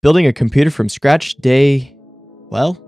building a computer from scratch day, well,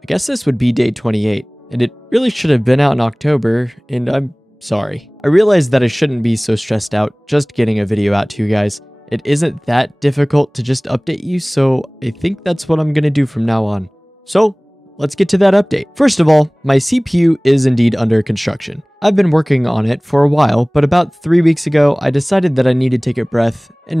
I guess this would be day 28, and it really should have been out in October, and I'm sorry. I realize that I shouldn't be so stressed out just getting a video out to you guys. It isn't that difficult to just update you, so I think that's what I'm gonna do from now on. So, let's get to that update. First of all, my CPU is indeed under construction. I've been working on it for a while, but about three weeks ago, I decided that I need to take a breath and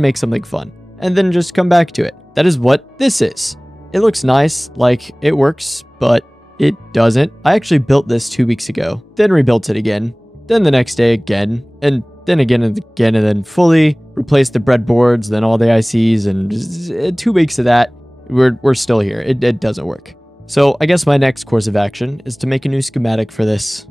make something fun, and then just come back to it. That is what this is. It looks nice, like it works, but it doesn't. I actually built this two weeks ago, then rebuilt it again, then the next day again, and then again and again, and then fully replaced the breadboards, then all the ICs, and uh, two weeks of that, we're, we're still here. It, it doesn't work. So I guess my next course of action is to make a new schematic for this,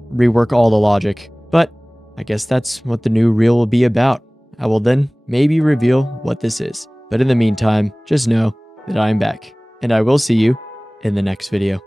rework all the logic. But I guess that's what the new reel will be about. I will then maybe reveal what this is. But in the meantime, just know that I am back, and I will see you in the next video.